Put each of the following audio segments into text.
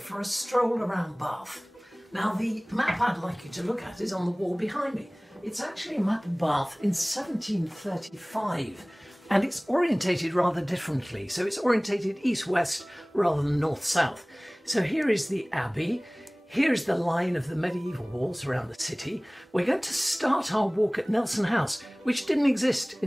for a stroll around Bath. Now, the map I'd like you to look at is on the wall behind me. It's actually a map of Bath in 1735 and it's orientated rather differently. So it's orientated east-west rather than north-south. So here is the Abbey, here's the line of the medieval walls around the city. We're going to start our walk at Nelson House, which didn't exist in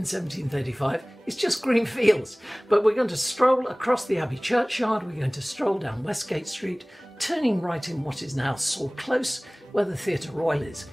1735. It's just green fields. But we're going to stroll across the Abbey churchyard, we're going to stroll down Westgate Street, turning right in what is now Saw Close, where the Theatre Royal is.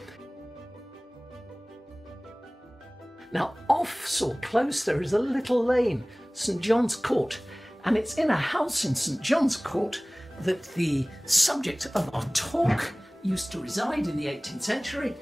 Now, off Saw Close, there is a little lane, St John's Court, and it's in a house in St John's Court that the subject of our talk used to reside in the 18th century,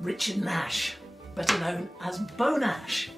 Richard Nash, better known as Beau Nash.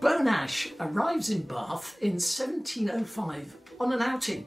Beau Nash arrives in Bath in 1705 on an outing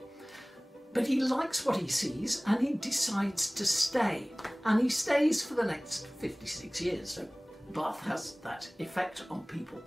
but he likes what he sees and he decides to stay. And he stays for the next 56 years. So Bath has that effect on people.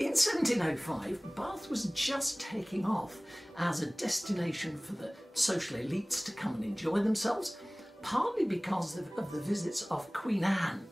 In 1705, Bath was just taking off as a destination for the social elites to come and enjoy themselves, partly because of, the visits of Queen Anne.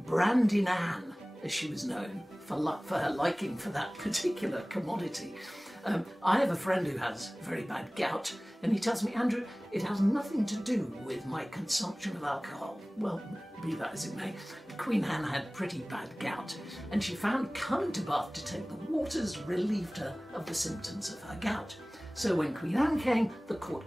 Brandy Nan, as she was known, for, for her liking for that particular commodity. Um, I have a friend who has very bad gout, and he tells me, Andrew, it has nothing to do with my consumption of alcohol. Well, be that as it may, Queen Anne had pretty bad gout, and she found coming to Bath to take the waters relieved her of the symptoms of her gout. So when Queen Anne came, the court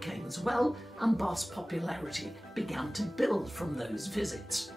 came as well, and Bath's popularity began to build from those visits.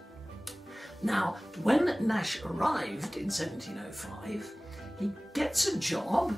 Now, when Nash arrived in 1705, he gets a job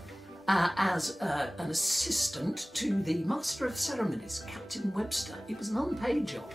uh, as uh, an assistant to the Master of Ceremonies, Captain Webster. It was an unpaid job.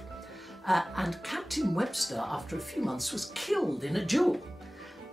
Uh, and Captain Webster, after a few months, was killed in a duel.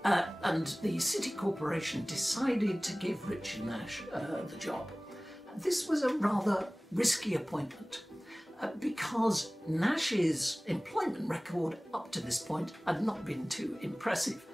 Uh, and the City Corporation decided to give Richard Nash uh, the job. This was a rather risky appointment uh, because Nash's employment record up to this point had not been too impressive.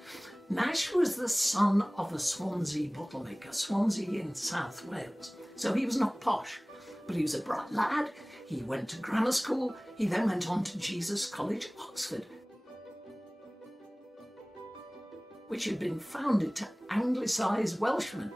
Nash was the son of a Swansea bottlemaker, Swansea in South Wales. So he was not posh, but he was a bright lad. He went to grammar school. He then went on to Jesus College, Oxford, which had been founded to anglicise Welshmen.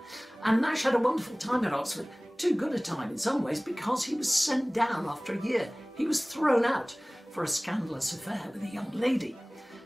And Nash had a wonderful time at Oxford, too good a time in some ways because he was sent down after a year. He was thrown out for a scandalous affair with a young lady.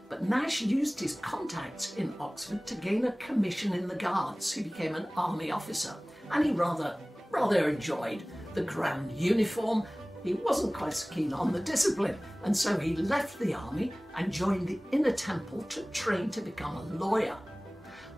But Nash used his contacts in Oxford to gain a commission in the Guards. He became an army officer and he rather, rather enjoyed the grand uniform. He wasn't quite so keen on the discipline and so he left the army and joined the Inner Temple to train to become a lawyer.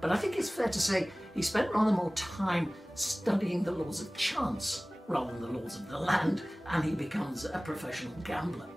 But I think it's fair to say he spent rather more time studying the laws of chance rather than the laws of the land and he becomes a professional gambler.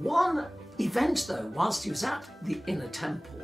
One event, though, whilst he was at the Inner Temple,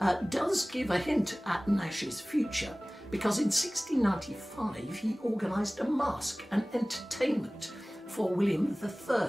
uh, does give a hint at Nash's future because in 1695 he organised a masque, an entertainment for William III.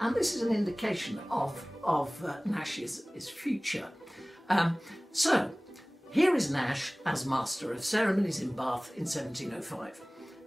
And this is an indication of, of uh, Nash's his future. Um, so, here is Nash as Master of Ceremonies in Bath in 1705.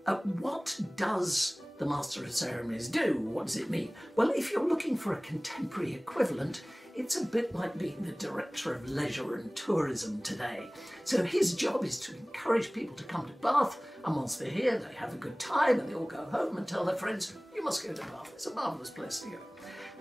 Uh, what does the Master of Ceremonies do? What does it mean? Well, if you're looking for a contemporary equivalent, it's a bit like being the Director of Leisure and Tourism today. So his job is to encourage people to come to Bath, and once they're here, they have a good time and they all go home and tell their friends, you must go to Bath, it's a marvellous place to go.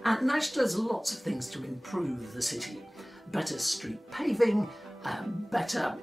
And Nash does lots of things to improve the city. Better street paving, um, better,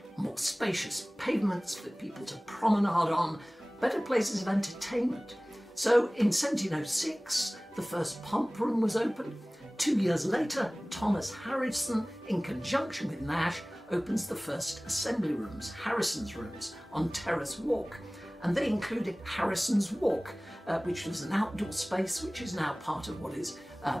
more spacious pavements for people to promenade on, better places of entertainment. So in 1706, the first pump room was opened. Two years later, Thomas Harrison, in conjunction with Nash, opens the first assembly rooms, Harrison's rooms, on Terrace Walk. And they included Harrison's Walk, uh, which was an outdoor space which is now part of what is uh,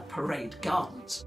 Parade Gardens.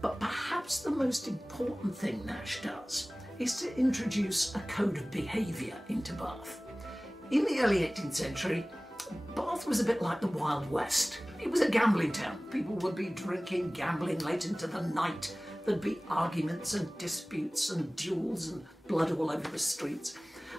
But perhaps the most important thing Nash does is to introduce a code of behaviour into Bath. In the early 18th century, Bath was a bit like the Wild West. It was a gambling town. People would be drinking, gambling late into the night. there'd be arguments and disputes and duels and blood all over the streets.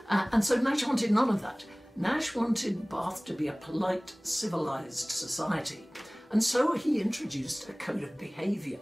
Uh, and so Nash wanted none of that. Nash wanted Bath to be a polite, civilised society. And so he introduced a code of behaviour.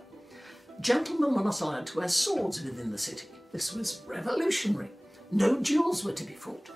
Gentlemen were not allowed to wear swords within the city. This was revolutionary. No duels were to be fought.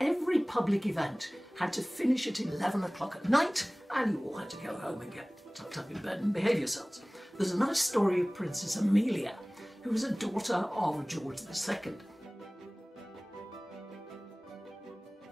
Every public event had to finish at 11 o'clock at night, and you all had to go home and get tucked up in bed and behave yourselves. There's a nice story of Princess Amelia, who was a daughter of George II.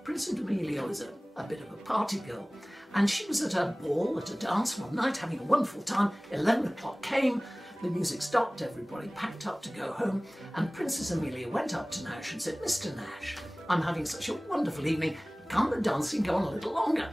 Princess Amelia was a, a bit of a party girl, and she was at a ball, at a dance one night, having a wonderful time. 11 o'clock came, the music stopped, everybody packed up to go home, and Princess Amelia went up to Nash and said, Mr. Nash, I'm having such a wonderful evening, can't the dancing go on a little longer?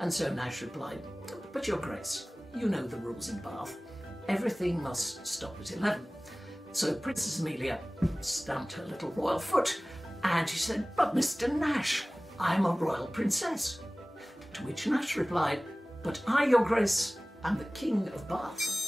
And so Nash replied, But your grace, you know the rules in Bath. Everything must stop at 11. So Princess Amelia stamped her little royal foot and she said, But Mr. Nash, I'm a royal princess. To which Nash replied, But I, your grace, am the king of Bath.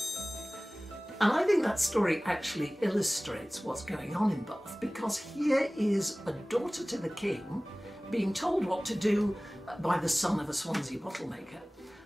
And I think that story actually illustrates what's going on in Bath because here is a daughter to the king being told what to do by the son of a Swansea bottle maker.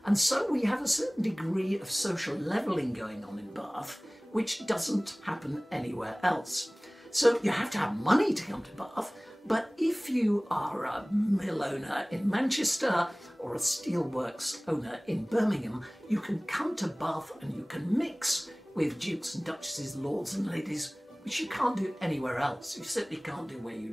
And so we have a certain degree of social levelling going on in Bath, which doesn't happen anywhere else. So you have to have money to come to Bath, but if you are a mill owner in Manchester or a steelworks owner in Birmingham, you can come to Bath and you can mix with dukes and duchesses, lords and ladies, which you can't do anywhere else. You certainly can't do where you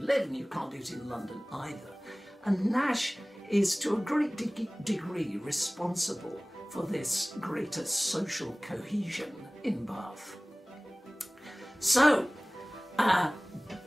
live, and you can't do it in London either. And Nash is to a great de- degree responsible for this greater social cohesion in Bath. So, uh,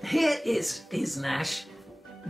here is, is Nash,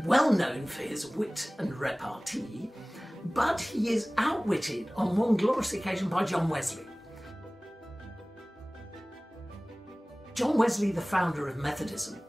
well known for his wit and repartee, but he is outwitted on one glorious occasion by John Wesley. John Wesley, the founder of Methodism,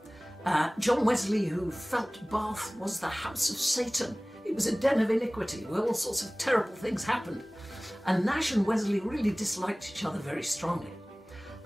uh, John Wesley, who felt Bath was the house of Satan. It was a den of iniquity where all sorts of terrible things happened. And Nash and Wesley really disliked each other very strongly.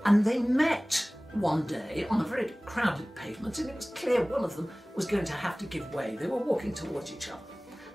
And they met one day on a very crowded pavement, and it was clear one of them was going to have to give way. They were walking towards each other.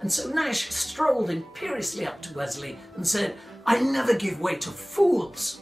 And so Nash strolled imperiously up to Wesley and said, I never give way to fools.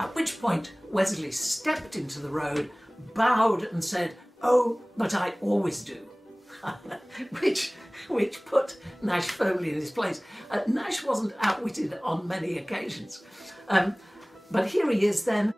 At which point Wesley stepped into the road, bowed, and said, Oh, but I always do. which, which put Nash firmly in his place. Uh, Nash wasn't outwitted on many occasions. Um, but here he is then.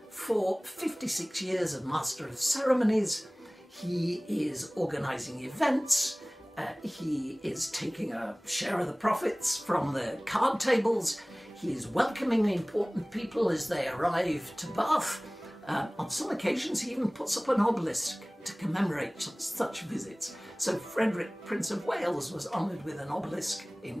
For 56 years of Master of Ceremonies, he is organising events, uh, he is taking a share of the profits from the card tables. He is welcoming the important people as they arrive to Bath. Uh, on some occasions, he even puts up an obelisk to commemorate such visits. So Frederick, Prince of Wales, was honoured with an obelisk in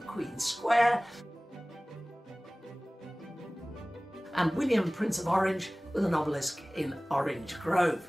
Queen Square. And William, Prince of Orange, with an obelisk in Orange Grove.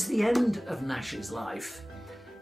towards the end of Nash's life,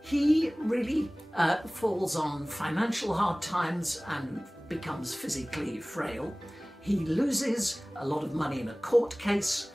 he really uh, falls on financial hard times and becomes physically frail. He loses a lot of money in a court case,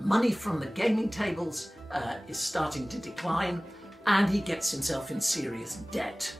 money from the gaming tables uh, is starting to decline, and he gets himself in serious debt.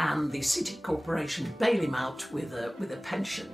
And the city corporation bail him out with a, with a pension.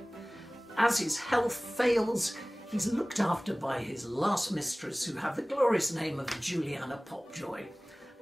As his health fails, He's looked after by his last mistress, who have the glorious name of Juliana Popjoy,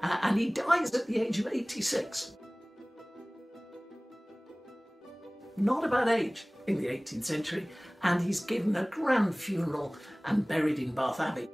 uh, and he dies at the age of 86. Not a bad age in the 18th century, and he's given a grand funeral and buried in Bath Abbey.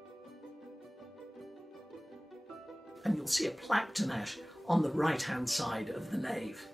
And you'll see a plaque to Nash on the right hand side of the nave.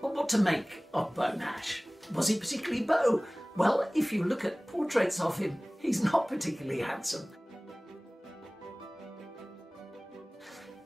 But what to make of Beau Nash? Was he particularly Beau? Well, if you look at portraits of him, he's not particularly handsome.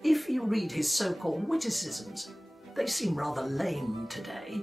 If you read his so called witticisms, they seem rather lame today,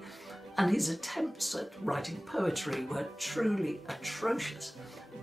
and his attempts at writing poetry were truly atrocious.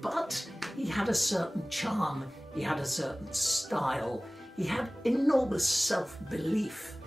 But he had a certain charm, he had a certain style, he had enormous self belief,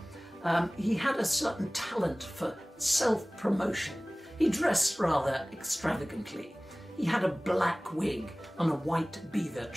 um, he had a certain talent for self promotion. He dressed rather extravagantly. He had a black wig and a white beaver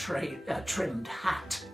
uh, trimmed hat.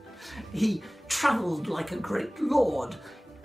He travelled like a great lord,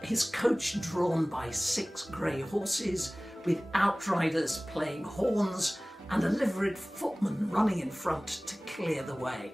his coach drawn by six grey horses, with outriders playing horns and a liveried footman running in front to clear the way.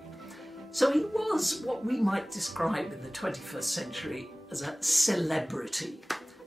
So he was what we might describe in the 21st century as a celebrity.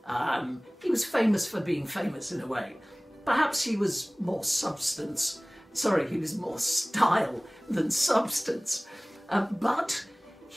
Um, he was famous for being famous in a way. Perhaps he was more substance, sorry, he was more style than substance. Uh, but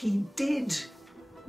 he did,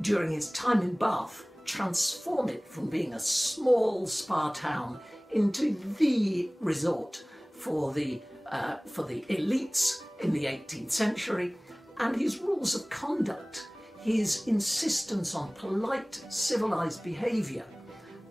during his time in Bath, transform it from being a small spa town into the resort for the, uh, for the elites in the 18th century, and his rules of conduct, his insistence on polite, civilised behaviour,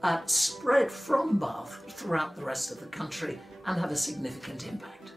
uh, spread from Bath throughout the rest of the country and have a significant impact.